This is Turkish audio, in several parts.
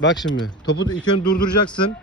Bak şimdi topu ilk önce durduracaksın.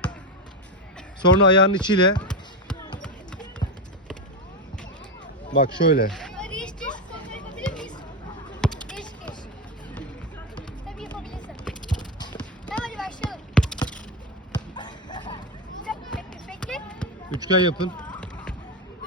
Sonra ayağının içiyle. Bak şöyle. Üçgen yapın.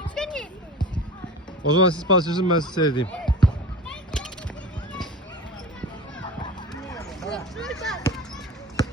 Üçgen yapıyoruz? O zaman siz pas yazın ben size seyredeyim.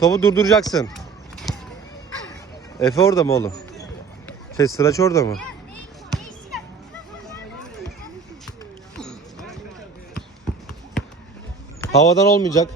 Topu durduracaksın. Efe orada mı oğlum? Şey sıraç orada mı? Havadan olmayacak.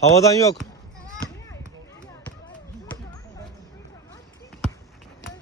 Havadan yok.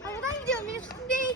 Havadan gidiyorum. Benim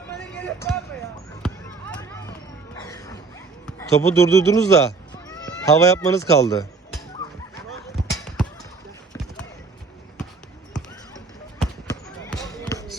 üstüm değil. Topu durdurdunuz da hava yapmanız kaldı.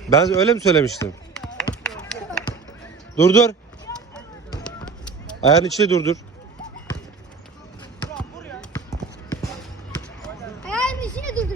Ben öyle mi söylemiştim? Durdur. Ayağın içine durdur. Ayağımın içine durdurabilirim.